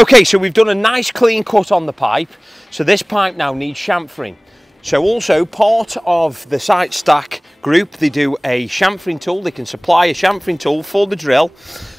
Okay, so we've done a nice clean cut on the pipe. So this pipe now needs chamfering. So also part of the SiteStak group, they do a chamfering tool. They can supply a chamfering tool for the drill.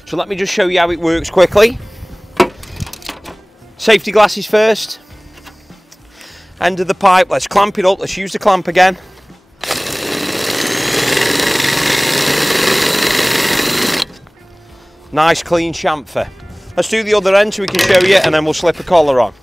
So let me just show you how it works quickly. Safety glasses first. End of the pipe, let's clamp it up. Let's use the clamp again. Nice clean chamfer. Let's do the other end so we can show you and then we'll slip a collar on.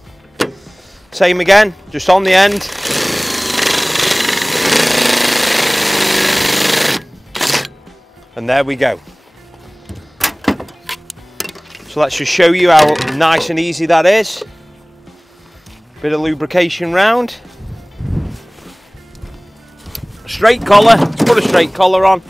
Same again, just on the end. And there we go. So let's just show you how nice and easy that is. Bit of lubrication round. Straight collar, put a straight collar on.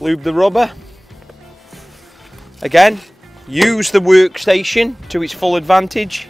Lube the rubber. Again, use the workstation to its full advantage.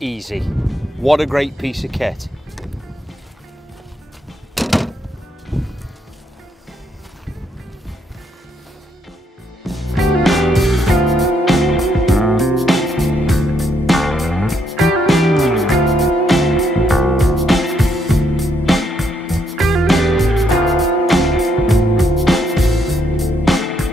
Easy. What a great piece of kit.